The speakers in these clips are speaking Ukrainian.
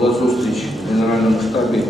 була зустріч в Генеральному штабі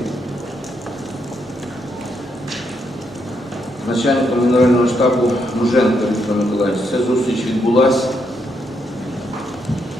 з начальником Генерального штабу Муженко Віктор Миколаївич. Ця зустріч відбулася.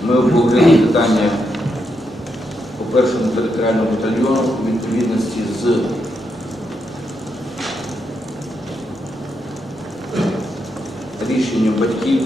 Ми обговорили питання по першому територіальному батальйону у відповідності з рішенням батьків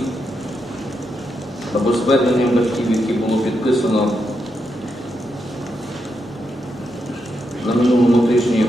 або зверненням батьків, яке було підписано на минулому тижні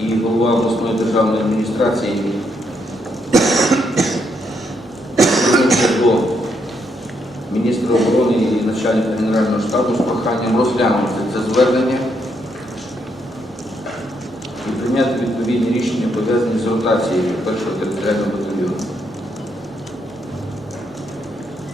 і голова обласної державної адміністрації до міністра оборони і начальника Генерального штабу з проханням розглянути це звернення і прийняти відповідні рішення пов'язані з ротацією першого територіального батальйону.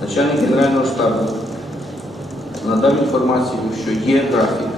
Начальник Генерального штабу надав інформацію, що є графік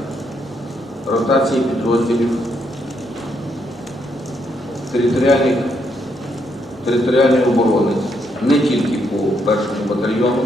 ротації підрозділів територіальної оборони не тільки по першому батальйону.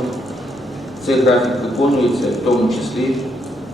Цей графік виконується, в тому числі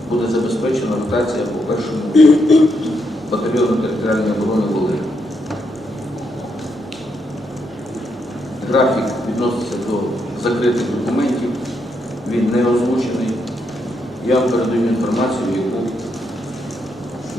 буде забезпечена ротація по першому батальйону територіальної оборони Волині. Графік відноситься до закритих документів, він не озвучений. Я вам передаю інформацію,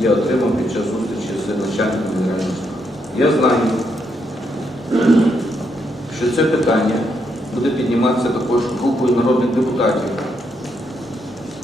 я отримав під час зустрічі з начальником Генерального штабу. Я знаю, що це питання буде підніматися також групою народних депутатів,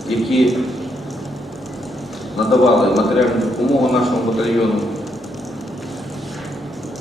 які надавали матеріальну допомогу нашому батальйону.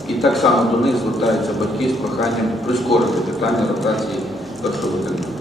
І так само до них звертаються батьки з проханням прискорити питання ротації першого батальйону.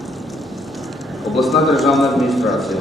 Обласна державна адміністрація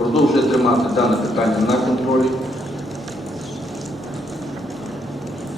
продовжує тримати дане питання на контролі.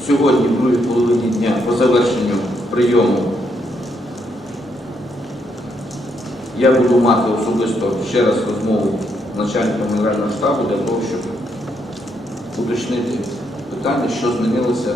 Сьогодні, в другій половині дня, по завершенню прийому, я буду мати особисто ще раз розмову з начальником Генерального штабу для того, щоб уточнити питання, що змінилося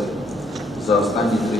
за останні три